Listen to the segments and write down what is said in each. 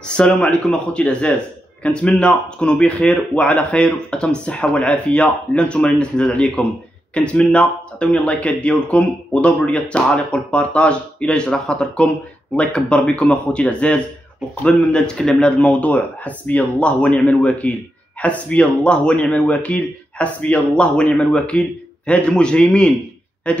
السلام عليكم أخوتي العزاز. كنتمنى تكونوا بخير وعلى خير وفي اتم الصحة والعافية. لا نتوما الناس نزاد عليكم. كنتمنى تعطيوني اللايكات ديالكم وضربوا لي التعاليق والبارطاج إلى جرى خاطركم. الله يكبر بكم أخوتي العزاز. وقبل ما نبدأ نتكلم على هذا الموضوع حسبي الله ونعم الوكيل. حسبي الله ونعم الوكيل. حسبي الله ونعم الوكيل. هاد المجرمين هاد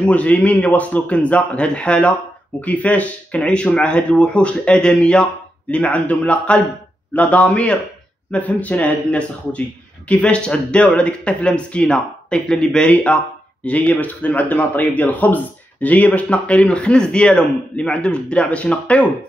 المجرمين اللي وصلوا كنزة لهاد الحالة وكيفاش كنعيشوا مع هاد الوحوش الآدمية اللي ما عندهم لا قلب لا ضمير. ما فهمتش أنا هاد الناس أخوتي. كيفاش تعداو على ديك الطفلة مسكينة؟ الطفله اللي بريئة جاية باش تخدم عندها طريف ديال الخبز جاية باش تنقي لي من الخنز ديالهم. اللي ما عندهمش الدراع باش ينقيوه.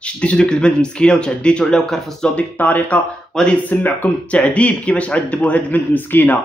شديتو ديك البنت مسكينة وتعديتو عليها وكرفستوها بديك الطريقة. وغادي نسمعكم التعذيب كيفاش عذبوا هاد البنت مسكينة.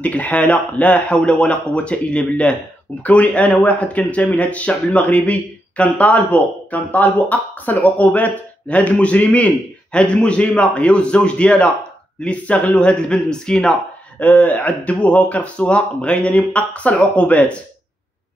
ديك الحالة لا حول ولا قوة إلا بالله. وبكوني أنا واحد كنتمي لهاد الشعب المغربي كنطالبوا كنطالبوا أقصى العقوبات لهاد المجرمين. هاد المجرمة هي والزوج ديالها اللي استغلوا هاد البنت مسكينة آه عذبوها وكرفسوها. بغينا لهم أقصى العقوبات.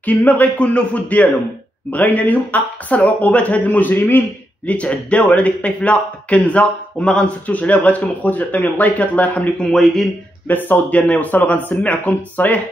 كما بغى يكون النفوذ ديالهم بغينا لهم أقصى العقوبات هاد المجرمين اللي تعداو على ديك الطفلة كنزة. وما غنسكتوش عليها بغيتكم أخوتي تعطيوني اللايكات الله يرحم لكم الوالدين باش الصوت ديالنا يوصل وغنسمعكم التصريح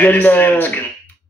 ديال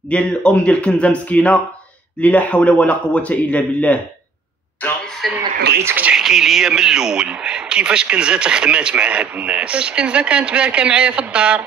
ديال الأم ديال كنزة مسكينة. اللي لا حول ولا قوة إلا بالله. بغيتك تحكي لي من الأول كيفاش كنزه تخدمات مع هاد الناس؟ فاش كنزه كانت باركه معايا في الدار؟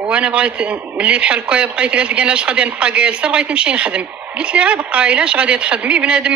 وأنا بغيت ملي بحال هكا بقيت قالت لي أنا اش غادي نبقى جالسة؟ بغيت نمشي نخدم. قلت لها بقى إلا اش غادي تخدمي؟ بنادم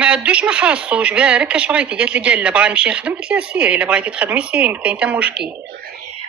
ما عندوش ما خاصوش. بارك اش بغيتي؟ قالت لي قال لا بغا نمشي نخدم. قلت لها سيري إلا بغيتي تخدمي سيري ما كاين حتى مشكل.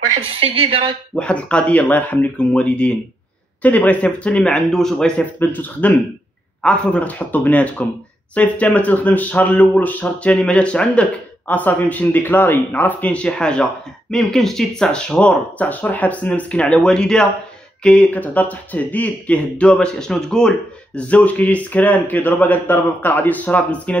واحد السيد راه واحد القضية الله يرحم لكم الوالدين حتى اللي بغى يصيفط حتى اللي ما عندوش وبغى يصيفط بنته تخدم. عارفوا فين غتحطوا بناتكم. صيفط ما تخدم الشهر الأول والشهر الثاني ما جاتش عندك؟ صافي نمشي نديكلاري نعرف كاين شي حاجة. ما يمكنش تي 9 شهور 9 شهور حابسنا مسكين على والديها كي كتهضر تحت تهديد كيهدوها باش شنو تقول؟ الزوج كيجي سكران كيضربها قالت ضربه بقرعه ديال الشراب مسكينه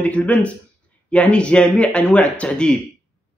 ديك البنت. يعني جميع أنواع التعذيب.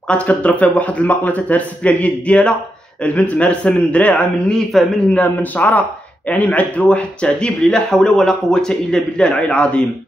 بقات كضرب فيها بواحد المقلته تهرس فيها اليد ديالها. البنت مهرسة من دراعها من نيفه من هنا من شعرها. يعني معذبه واحد التعذيب لا حول ولا قوة إلا بالله العلي العظيم.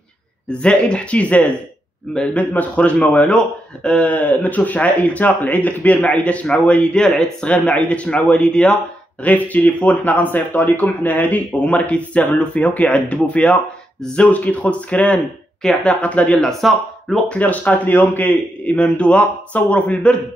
زائد الاحتزاز البنت ما تخرج ما والو. أه ما تشوفش عائلتها العيد الكبير ما عيداتش مع والديها العيد الصغير ما عيداتش مع والديها. غير في التليفون حنا غنصيفطوا عليكم حنا هادي. وهما راه كيستغلوا فيها وكيعذبوا فيها. الزوج كيدخل سكران كيعطيها قتلة ديال العصا. الوقت اللي رشقات ليهم كيمامدوها تصوروا في البرد.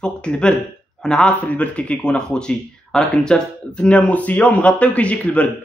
في وقت البرد. حنا عارفين البرد كي كيكون أخوتي. راك انت في الناموسيه ومغطي وكيجيك البرد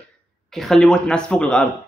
كيخليوها تنعس فوق الأرض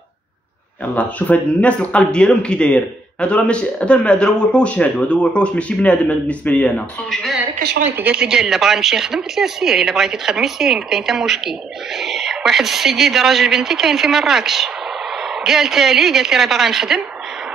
يلا شوف هاد الناس القلب ديالهم كي داير هادو راه ماشي هادو ما هادو وحوش هادو هادو وحوش ماشي بنادم بالنسبة لي أنا. واش بارك أش بغيتي؟ قالت لي قال لا بغا نمشي نخدم. قلت لها سيري إلا بغيتي تخدمي سيري ما كاين حتى مشكل. واحد السيد راجل بنتي كاين في مراكش. قالتها لي قالت لي راه باغا نخدم.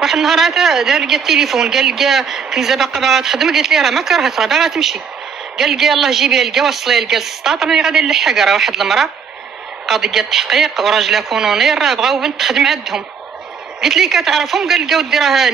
واحد النهار دار لي التليفون قال لي كنزه باقا باغا تخدم قالت لي راه ما كرهت راه باغا تمشي. قال لي يلاه جيبيها لقى وصلي لسطات راني غادي نلحق راه واحد المرأة. قاضية تحقيق وراجلها كولونيل راه بغاو بنت تخدم عندهم. قلت لي كتعرفهم؟ قال أودي راه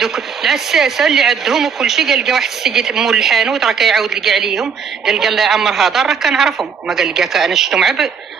دوك العساسه اللي عندهم وكل شيء. قال لقى واحد السيد مول الحانوت راه كيعاود لي عليهم. قال لقى الله يعمر هذا راه كنعرفهم. ما قال لقى أنا شفتهم مع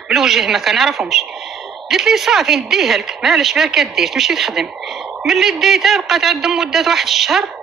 بالوجه ما كنعرفهمش. قلت لي صافي نديها لك. معليش بها كدير تمشي تخدم. ملي ديتها بقات عندهم مدة واحد الشهر.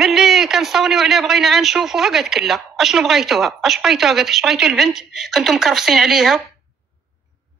ملي كنصاونيو عليها بغينا نشوفوها قالت لا. أشنو بغيتوها؟ أش بغيتوها؟ قالت أش بغيتو البنت؟ كنتم مكرفسين عليها.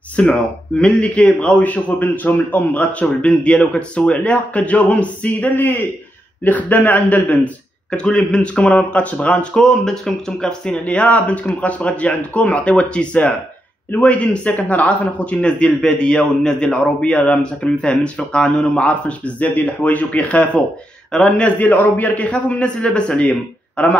سمعوا. ملي كيبغاو يشوفوا بنتهم الأم بغات تشوف البنت ديالها وكتسوي عليها كتجاوبهم السيدة اللي اللي خدامة عند البنت. كتقول لهم بنتكم راه ما بقاتش بغانتكم بنتكم كنتم مكرفسين عليها بنتكم ما بقاتش بغات تجي عندكم عطيوها اتساع. الوالدين مساكن حنا عارفين أخوتي الناس ديال البادية والناس ديال العروبية راه مساكن ما فاهمينش في القانون وما عارفينش بزاف ديال الحوايج وكيخافوا. راه الناس ديال العروبية راه كيخافوا من الناس اللي لاباس عليهم. راه ما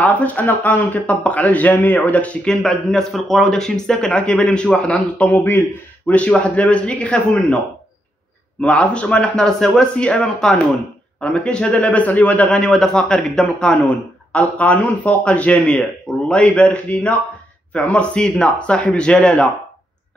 عارفينش أن القانون كيطبق على الجميع وداكشي كاين بعض الناس في القرى وداكشي مساكن عا كيبان لهم شي واحد عنده الطوموبيل ولا شي واحد لاباس عليه كيخافوا منه. ما عارفوش أما حنا راه سواسي أمام القانون. راه ما كاينش هذا لاباس عليه وهذا غني وهذا فقير قدام القانون. القانون فوق الجميع. والله يبارك لينا في عمر سيدنا صاحب الجلالة.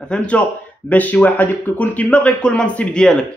فهمتوا باش شي واحد يكون كيما بغى يكون المنصب ديالك.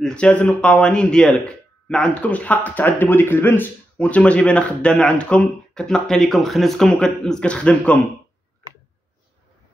التزم القوانين ديالك. ما عندكمش الحق تعذبوا ديك البنت وأنتم جايبينها خدامة عندكم كتنقي لكم خنزكم وكتخدمكم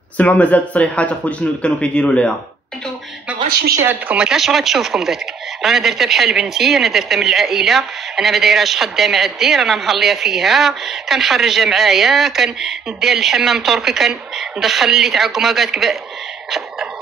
سمعوا مازال تصريحات أخوتي شنو كانوا كيديروا ليها. أنتو ما بغاتش تمشي عندكم ما تلاش بغات تشوفكم قالت رانا درتها بحال بنتي أنا درتها من العائلة أنا ما دايراش خدامة عندي رانا مهليه فيها. كنخرجها معايا كان ندير الحمام تركي كندخل اللي تعقمها قالت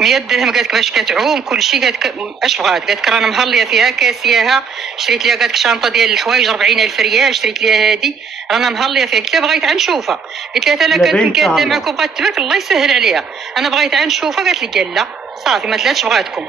100 درهم قالت باش كتعوم كلشي قالت اش بغات؟ قالت رانا مهلية فيها كاسياها شريت ليها قالت شنطه ديال الحوايج 40000 ريال شريت ليها هادي. رانا مهلية فيها. قلت لها بغيت غنشوفها قلت لها أنا كانت مكاده معاك وبغات تبارك الله. يسهل عليها. أنا بغيت غنشوفها قالت لي قال لا. صافي ما ثلاثش بغاتكم.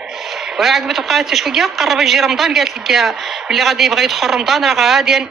وعقبت بقات شوية قرب يجي رمضان قالت لي ملي غادي يبغي يدخل رمضان راه غادي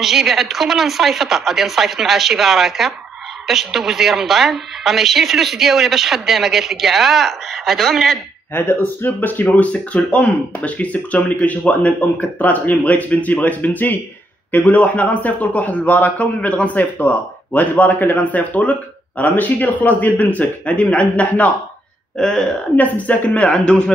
نجيب عندكم ولا نصيفط غادي نصيفط مع شي بركة. باش دوزي رمضان راه ماشي الفلوس ديالها باش خدامة؟ قالت لي كاع هذا هو من عند. هذا أسلوب باش كيبغيو يسكتوا الأم باش كيسكتوا ملي كيشوفوا أن الأم كتراجع عليهم بغيت بنتي بغيت بنتي. كيقول لها حنا غنصيفطوا لك واحد البركة ومن بعد غنصيفطوها. وهاد البركة اللي غنصيفطوا لك راه ماشي ديال الخلاص ديال بنتك. هذه من عندنا حنا. آه الناس مساكن ما عندهمش ما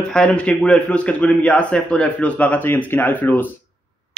بحالهم مش كيقولوا الفلوس كتقول لهم يا صيفطوا لها الفلوس باغا هي مسكينة على الفلوس.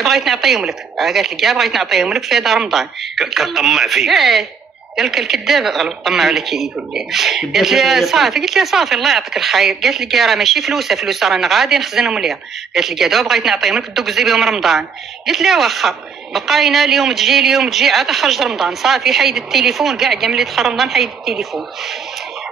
بغيت نعطيهم لك. قالت لك بغيت نعطيهم لك في هذا رمضان. كطمع فيك. إيه. قال لك الكذاب غلط طمع عليك يقول لي. قالت لي صافي قلت لها صافي الله يعطيك الخير. قالت لي راه ماشي فلوسها فلوس رانا غادي نخزنهم ليها. قالت لي دابا بغيت نعطيهم لك دوك بهم رمضان. قلت لها واخا بقينا اليوم تجي اليوم تجي عاد خرج رمضان. صافي حيد التليفون كاع كاع ملي دخل رمضان حيد التليفون.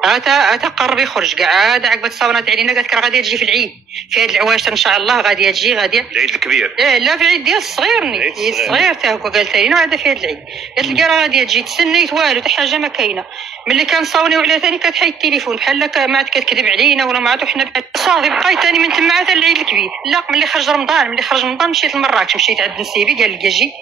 اتا أتا قرب يخرج. قعد عقب تصاورات علينا. قالت لك غادي تجي في العيد. في هاد العواشر إن شاء الله غادي تجي غادي. العيد الكبير. لا لا في العيد ديال الصغير العيد الصغير. تا هو قالت لي هذا في هاد العيد. قالت لي راه غادي تجي. تسنيت والو حتى حاجة ما كاينة. ملي كنصونيو على ثاني كتحيد التليفون. بحال ما عاد كتكذب علينا ولا ما عاد وحنا صافي بقيت ثاني من تما حتى العيد الكبير. لا ملي خرج رمضان ملي خرج رمضان مشيت لمراكش. مشيت عند نسيبي قال لي جي.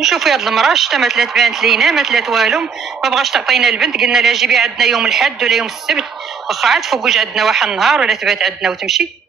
نشوفي هاد المرأة شتا ما تلات بانت لينا ما تلات والو. ما بغاش تعطينا البنت قلنا لها جيبي عندنا يوم الحد ولا يوم السبت. واخا عاد فوق عندنا واحد النهار ولا تبات عندنا وتمشي.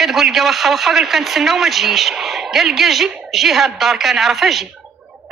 كتقول لك واخا واخا قال كنتسنى وما تجيش. قال لك جي جي هاد الدار كنعرفها جي.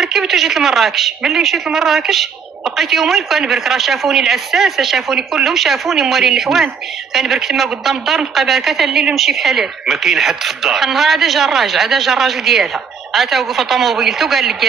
ركبت وجيت لمراكش. ملي مشيت لمراكش بقيت يومين كنبرك. راه شافوني العساسه شافوني كلهم شافوني موالين الحوان. كنبرك تما قدام الدار نبقى باركة الليل نمشي في حالات ما كاين حد في الدار. النهار هذا جا الراجل هذا جا الراجل ديالها. عاد وقف طوموبيلته قال لك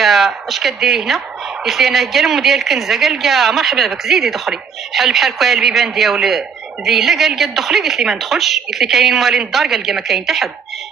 اش كديري هنا؟ قلت لي أنا الام ديال الكنزه قال لي مرحبا بك زيدي دخلي. بحال بحال كوا البيبان ديال الفيلا قال لي دخلي. قلت لي ما ندخلش. قلت لي كاينين موالين الدار؟ قال لي ما كاين حتى حد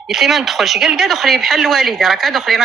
قلت لي ما ندخلش. قال لي دخلي بحال الوالدة. راك دخلي.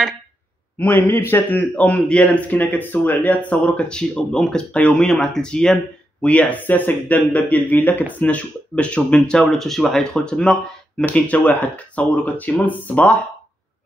المهم ملي مشات الأم ديالها مسكينة كتسوي عليها تصوروا كتشي الام كتبقى يومين مع ثلاث أيام وهي عساسة قدام الباب ديال الفيلا كتسنى باش تشوف بنتها ولا تشوف شي واحد يدخل تما. ما كاين حتى واحد. كتصوروا كتمشي من الصباح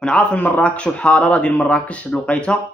أنا عارف مراكش والحراره ديال مراكش هاد الوقيتة.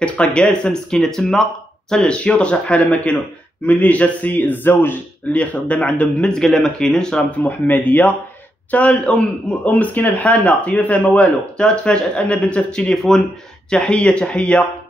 كتبقى جالسه مسكينة تما. حتى العشية وترجع بحال ما كانوا ملي جا الزوج اللي خدام عندهم بنت قال لها ما كاينينش راه في المحمدية. حتى الأم ام مسكينة بحالنا حتى ما فاهمه والو. حتى تفاجأت أن بنتها في التليفون. تحية تحية.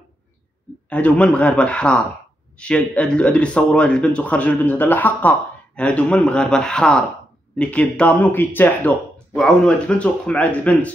هادو هما المغاربة الحرار. شي هادو اللي صوروا هاد البنت وخرجوا البنت هذا لا حقا هادو هما المغاربة الحرار. اللي كيتضامنوا كيتحدوا وعاونوا هاد البنت ووقفوا مع هاد البنت.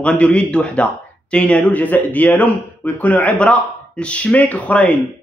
وغنديروا يد وحده. تينالوا الجزاء ديالهم ويكونوا عبرة للشميت الأخرين.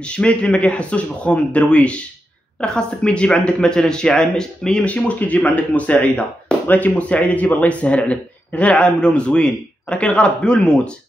الشميت اللي ما كيحسوش بخوهم الدرويش. راه خاصك ملي تجيب عندك مثلا شي عام هي ماشي مشكل تجيب عندك مساعدة. بغيتي مساعدة جيب الله يسهل عليك. غير عاملهم زوين. راه كاين غير ربي والموت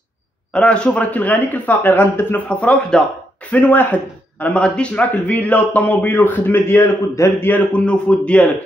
راه شوف راه كاين الغني كاين الفقير غندفنو في حفرة وحدة. كفن واحد. راه ما غاديش معاك الفيلا والطوموبيل والخدمة ديالك والذهب ديالك والنفوذ ديالك.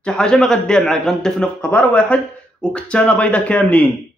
حتى حاجة ما غدير معاك. غندفنو في قبر واحد وكتانه بيضة كاملين.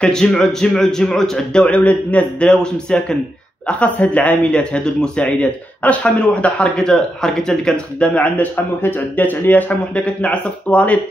كتجمعوا تجمعوا تجمعوا تعداو على ولاد الناس الدراوش مساكن. اخص هاد العاملات هادو المساعدات. راه شحال من وحدة حرقت حرقتها اللي كانت خدامة عندنا؟ شحال من وحدة تعدات عليها؟ شحال من وحدة كتنعس في الطواليت؟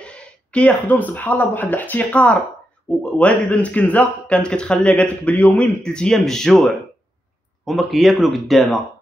كياخذوهم سبحان الله بواحد الاحتقار. وهاد البنت كنزة كانت كتخليها قالت لك باليومين بثلاث أيام بالجوع. هما كياكلوا قدامها.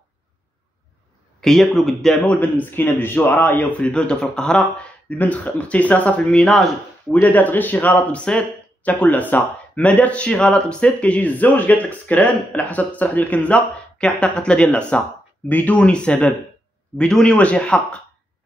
كياكلوا قدامها والبنت مسكينة بالجوع راهيه وفي البرد وفي القهرة. البنت مختصاصه في ال ménage. ولا دات غير شي غلط بسيط تاكل العصا ما دارتش شي غلط بسيط كيجي الزوج قالت لك سكران على حسب التصريح ديال كنزه كيعطي قتله ديال العصا بدون سبب بدون وجه حق.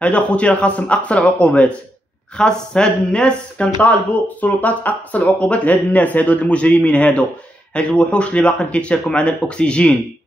هذا خوتي راه خاصهم أقصى العقوبات. خاص هاد الناس كنطالبوا السلطات أقصى العقوبات لهاد الناس هادو المجرمين هادو. هاد الوحوش اللي باقيين كيتشاركوا معنا الأكسجين.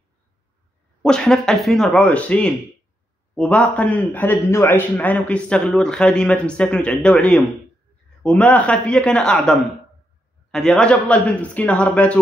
واش حنا في 2024 وباقا بحال هاد النوع عايشين معانا وكيستغلوا هاد الخادمات مساكن ويتعداو عليهم. وما خفيه كان اعظم غا جاب الله البنت مسكينة هربات.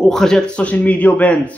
وخرجت السوشيال ميديا وبانت.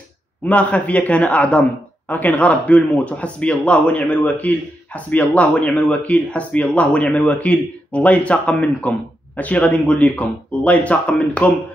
وما خفيه كان اعظم راه كاين غير ربي والموت وحسبي الله ونعم الوكيل. حسبي الله ونعم الوكيل. حسبي الله ونعم الوكيل. الله ينتقم منكم. هادشي غادي نقول لكم. الله ينتقم منكم.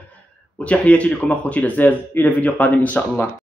وتحياتي لكم أخوتي العزاز. إلى فيديو قادم إن شاء الله.